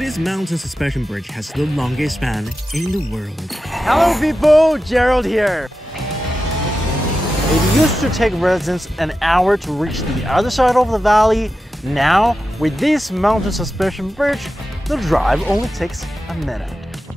This mountain suspension bridge has the longest span in the world. Hello people, Gerald here. It used to take residents an hour to reach the other side of the valley. Now, with this mountain suspension bridge, the drive only takes a minute.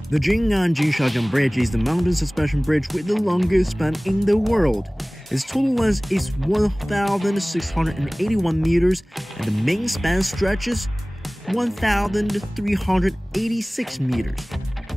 The Jin'an Jinshajiang Bridge is the mountain suspension bridge with the longest span in the world. Its total length is 1,681 meters and the main span stretches 1,386 meters.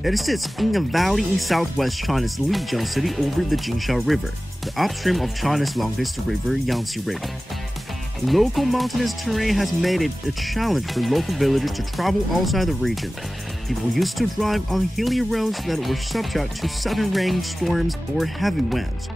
It sits in a valley in southwest China's Lijiang city over the Jinsha River, the upstream of China's longest river, Yangtze River. Local mountainous terrain has made it a challenge for local villagers to travel outside the region. People used to drive on hilly roads that were subject to sudden rain, storms, or heavy winds.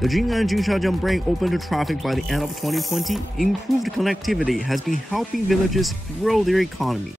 The Jin'an Jinshajiang Bridge opened to traffic by the end of 2020. Improved connectivity has been helping villages grow their economy.